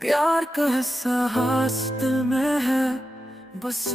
प्यार का दिल में है, बस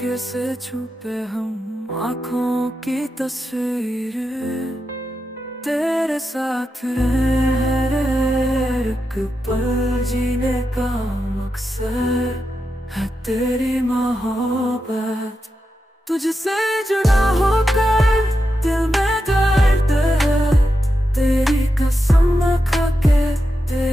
के से छुपे हम आँखों की तस्वीर। तेरे साथ एक पल जीने का मकसद है तेरी मोहब्बत। तुझसे जुड़ा होकर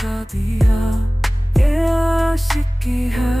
को दिया, ये आशिकी है।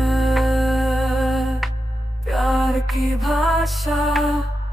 प्यार की भाषा,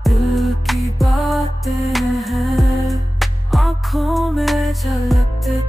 दिल की बातें हैं। आँखों में झलकते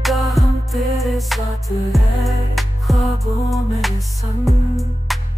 हम तेरे साथ है। ख्वाबों में संग,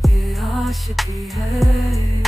ये आशिकी है।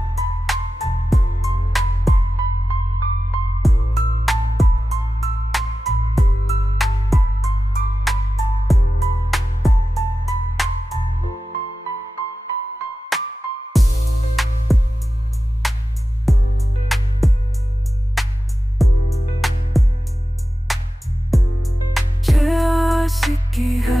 आशिकी है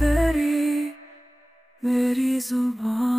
तेरी मेरी ज़ुबान।